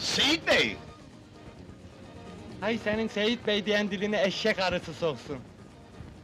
Seyit Bey, Hay senin Seyit Bey diyen diline eşek arısı soksun.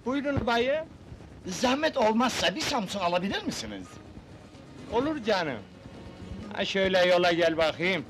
Buyurun bayı. zahmet olmazsa bir Samsun alabilir misiniz? Olur canım. Ha şöyle yola gel bakayım.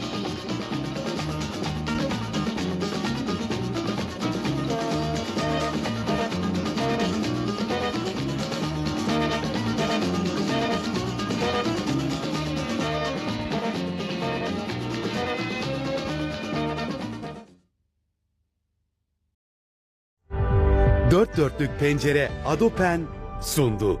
Dörtlük pencere Adopen sundu.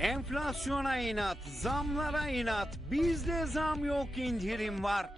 Enflasyona inat, zamlara inat. Bizde zam yok, indirim var.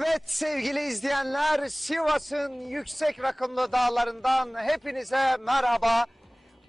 Evet sevgili izleyenler, Sivas'ın yüksek rakımlı dağlarından hepinize merhaba.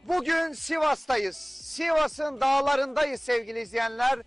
Bugün Sivas'tayız. Sivas'ın dağlarındayız sevgili izleyenler.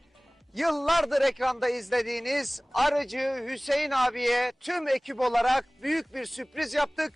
Yıllardır ekranda izlediğiniz Arıcı Hüseyin abiye tüm ekip olarak büyük bir sürpriz yaptık.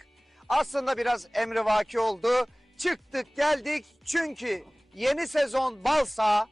Aslında biraz emrivaki oldu. Çıktık geldik çünkü yeni sezon balsa,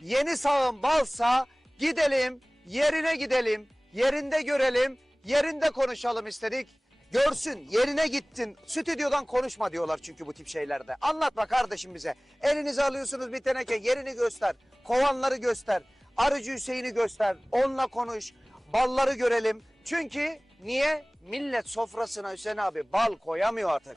yeni sağım balsa gidelim, yerine gidelim, yerinde görelim, yerinde konuşalım istedik. Görsün, yerine gittin. Stüdyodan konuşma diyorlar çünkü bu tip şeylerde. Anlatma kardeşim bize. Elinize alıyorsunuz bir teneke, yerini göster. Kovanları göster. Arıcı Hüseyin'i göster. Onunla konuş. Balları görelim. Çünkü niye? Millet sofrasına Hüseyin abi bal koyamıyor artık.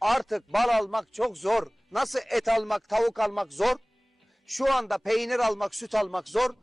Artık bal almak çok zor. Nasıl et almak, tavuk almak zor. Şu anda peynir almak, süt almak zor.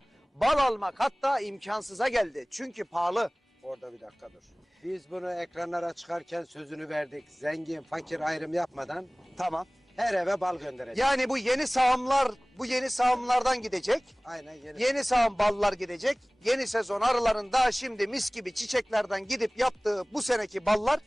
Bal almak hatta imkansıza geldi. Çünkü pahalı. Orada bir dakika dur. Biz bunu ekranlara çıkarken sözünü verdik. Zengin, fakir ayrım yapmadan Tamam. her eve bal gönderecek. Yani bu yeni sağımlar, bu yeni sağımlardan gidecek. Aynen yeni. Yeni sağım ballar gidecek. Yeni sezon arılarında şimdi mis gibi çiçeklerden gidip yaptığı bu seneki ballar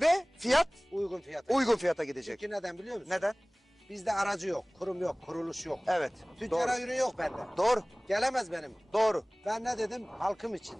ve fiyat Uygun fiyata. uygun fiyata gidecek. Çünkü neden biliyor musun? Neden? Bizde aracı yok, kurum yok, kuruluş yok. Evet. Tüccara Doğru. ürün yok bende. Doğru. Gelemez benim. Doğru. Ben ne dedim? Halkım için,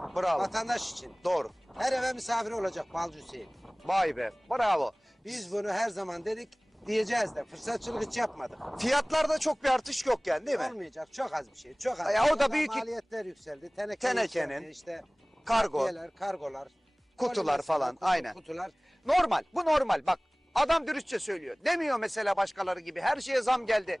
Bravo. vatandaş için. Doğru. Her eve misafir olacak Balcı Hüseyin. Vay be. Bravo. Biz bunu her zaman dedik, diyeceğiz de fırsatçılık hiç yapmadık. Fiyatlarda çok bir artış yok yani değil mi? Olmayacak, çok az bir şey, çok az. Ya o da büyük- Maliyetler yükseldi, teneke Tenekenin, yükseldi, işte Kargo, kargolar, kutular falan. kutu- Aynen. Kutular. Normal. Bu normal. Bak adam dürüstçe söylüyor. Demiyor mesela başkaları gibi. Her şeye zam geldi.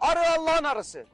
Arı Allah'ın arısı.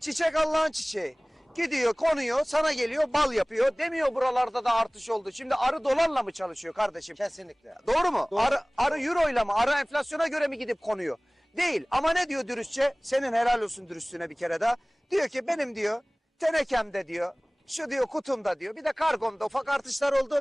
Çiçek Allah'ın çiçeği. Gidiyor konuyor sana geliyor bal yapıyor. Demiyor buralarda da artış oldu. Şimdi arı dolarla mı çalışıyor kardeşim? Kesinlikle. Doğru mu? Doğru. Arı, arı euroyla mı? Arı enflasyona göre mi gidip konuyor? Değil. Ama ne diyor dürüstçe? Senin helal olsun dürüstlüğüne bir kere daha. Diyor ki benim diyor tenekemde diyor. Şu diyor kutumda diyor. Bir de kargomda ufak artışlar oldu.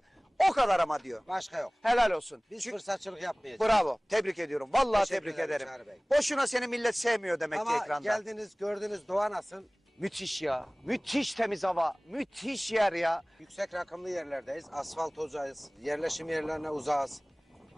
O kadar ama diyor. Başka yok. Helal olsun. Biz Çünkü- fırsatçılık yapmayacağız. Bravo. Tebrik ediyorum. Vallahi Teşekkür tebrik ederim ederim. Boşuna seni millet sevmiyor demek ki Ama ekranda. geldiniz gördünüz doğa nasıl? Müthiş ya. Müthiş temiz hava. Müthiş yer ya. Yüksek rakımlı yerlerdeyiz. Asfalt uzağız. Yerleşim yerlerine uzağız.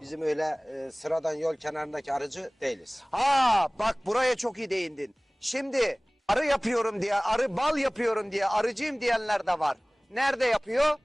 Bizim öyle e, sıradan yol kenarındaki arıcı değiliz. Ha bak buraya çok iyi değindin. Şimdi arı yapıyorum diye, arı bal yapıyorum diye, arıcıyım diyenler de var. Nerede yapıyor?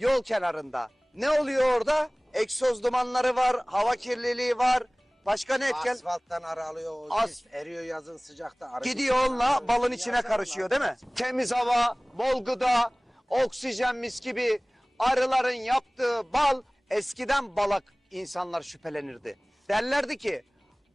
Yol kenarında. Ne oluyor orada? Egzoz dumanları var, hava kirliliği var. Başka ne etken? Asfalttan arı alıyor. O As- sis eriyor yazın sıcakta. Arı Gidiyor onunla balın içine karışıyor değil mi? Temiz hava, bol gıda, oksijen mis gibi arıların yaptığı bal eskiden balak insanlar şüphelenirdi. Derlerdi ki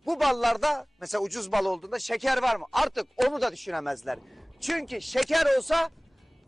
bu ballarda mesela ucuz bal olduğunda şeker var mı? Artık onu da düşünemezler. Çünkü şeker olsa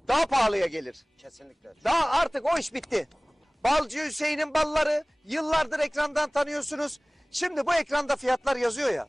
daha pahalıya gelir. Kesinlikle. Daha artık o iş bitti. Balcı Hüseyin'in balları yıllardır ekrandan tanıyorsunuz. Şimdi bu ekranda fiyatlar yazıyor ya.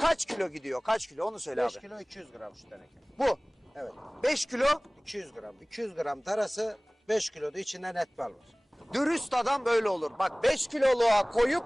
Kaç kilo gidiyor? Kaç kilo? Onu söyle 5 abi. kilo 200 gram şu teneke. Bu. Evet. 5 kilo 200 gram. 200 gram tarası 5 kiloda içinde net bal var. dürüst adam böyle olur. Bak 5 kiloluğa koyup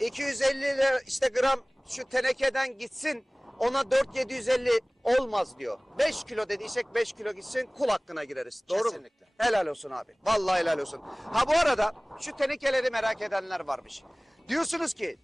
250 lira işte gram şu tenekeden gitsin ona 4750 olmaz diyor. 5 kilo dediysek 5 kilo gitsin kul hakkına gireriz. Doğru mu? Kesinlikle. Helal olsun abi. Vallahi helal olsun. Ha bu arada şu tenekeleri merak edenler varmış. Diyorsunuz ki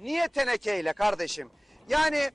niye tenekeyle kardeşim? Yani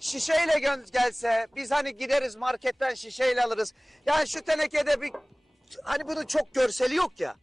şişeyle gelse, biz hani gideriz marketten şişeyle alırız. Yani şu tenekede bir, hani bunun çok görseli yok ya.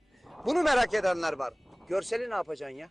Bunu merak edenler var. Görseli ne yapacaksın ya?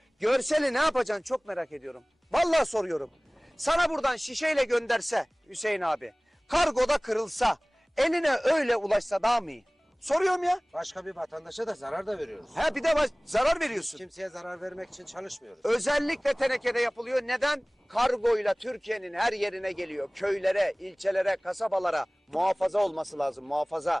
Görseli ne yapacaksın çok merak ediyorum. Vallahi soruyorum. Sana buradan şişeyle gönderse Hüseyin abi, kargoda kırılsa, eline öyle ulaşsa daha mı iyi? Soruyorum ya. Başka bir vatandaşa da zarar da veriyoruz. Ha bir de baş- zarar veriyorsun. Kimseye zarar vermek için çalışmıyoruz. Özellikle tenekede yapılıyor. Neden? Kargoyla Türkiye'nin her yerine geliyor. Köylere, ilçelere, kasabalara muhafaza olması lazım. Muhafaza.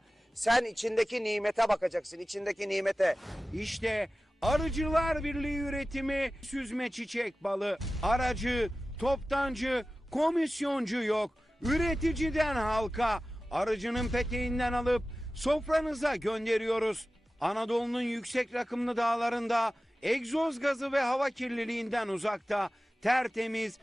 Sen içindeki nimete bakacaksın. içindeki nimete. İşte Arıcılar Birliği üretimi süzme çiçek balı. Aracı, toptancı, komisyoncu yok. Üreticiden halka, arıcının peteğinden alıp sofranıza gönderiyoruz. Anadolu'nun yüksek rakımlı dağlarında egzoz gazı ve hava kirliliğinden uzakta tertemiz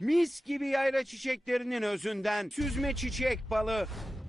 mis gibi yayla çiçeklerinin özünden süzme çiçek balı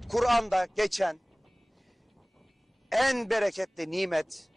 Kur'an'da geçen en bereketli nimet,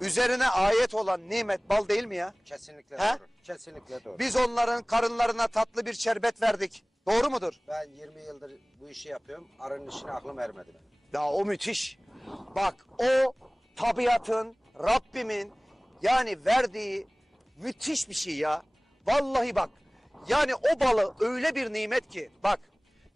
üzerine ayet olan nimet bal değil mi ya? Kesinlikle He? doğru. Kesinlikle doğru. Biz onların karınlarına tatlı bir şerbet verdik. Doğru mudur? Ben 20 yıldır bu işi yapıyorum. Arının işine aklım ermedi benim. Ya o müthiş. Bak o tabiatın, Rabbimin yani verdiği müthiş bir şey ya. Vallahi bak. Yani o balı öyle bir nimet ki. Bak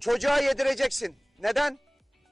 çocuğa yedireceksin. Neden?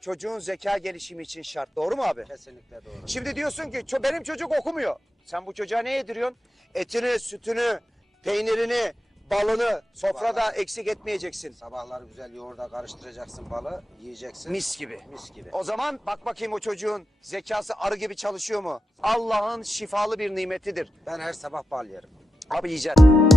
Çocuğun zeka gelişimi için şart. Doğru mu abi? Kesinlikle doğru. Şimdi diyorsun ki "Ço- benim çocuk okumuyor. Sen bu çocuğa ne yediriyorsun? Etini, sütünü, peynirini, balını sofrada eksik etmeyeceksin. Sabahları güzel yoğurda karıştıracaksın balı, yiyeceksin. Mis gibi. Mis gibi. O zaman bak bakayım o çocuğun zekası arı gibi çalışıyor mu? Allah'ın şifalı bir nimetidir. Ben her sabah bal yerim. Abi yiyeceksin.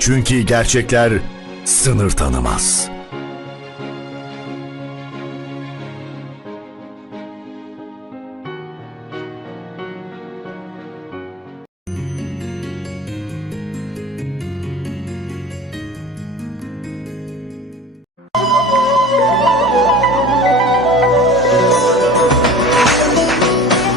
Çünkü gerçekler sınır tanımaz.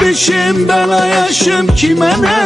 Ben içmişim bela yaşım kime ne?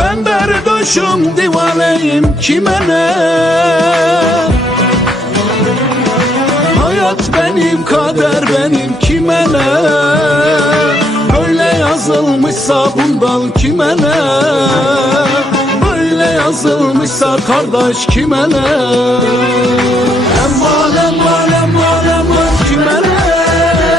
Ben berdoşum divaneyim kime ne? Hayat benim kader benim kime ne? Böyle yazılmışsa bundan kime ne? Böyle yazılmışsa kardeş kime ne? Emman emman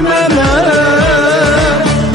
kime ne?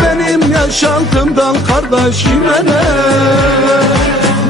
Benim yaşantımdan kardeş kime ne?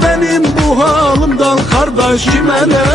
Benim bu halimden kardeş kime ne?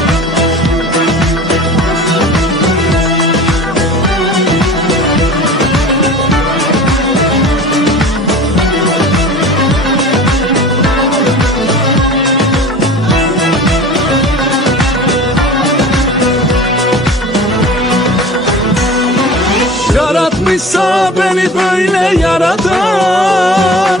Yaratmışsa beni böyle yaradan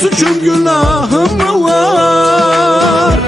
suçum günahım mı var?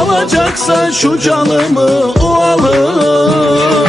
Alacaksa şu canımı o alır.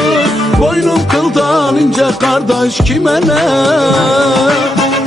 Boynum kıldan ince kardeş kime ne?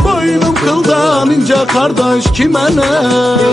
Boynum kıldan ince kardeş kime ne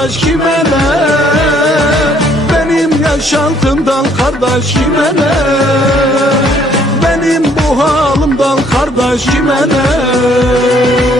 kardeş kime ne? Benim yaşantımdan kardeş kime ne? Benim bu halimden kardeş kime ne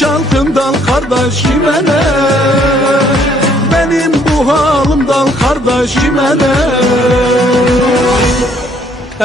Benim yaşantımdan kardeş kime ne Benim bu halimden kardeş kime ne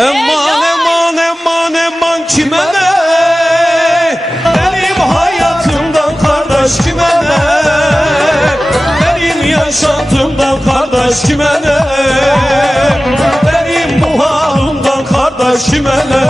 Eman eman eman eman kime? Benim hayatımdan kardeş kime ne? Benim yaşantımdan kardeş kime ne? Benim bu halimden kardeş kime ne?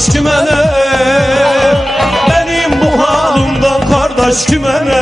Kardeş kime ne? Benim bu halimden kardeş kime ne?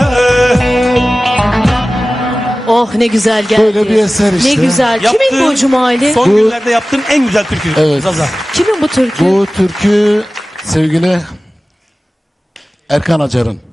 Oh ne güzel geldi. Böyle bir eser işte. Ne güzel. Kimin bu Cumali? Son günlerde yaptığım en güzel türkü. Evet. Zaza. Kimin bu türkü? Bu türkü sevgili Erkan Acar'ın.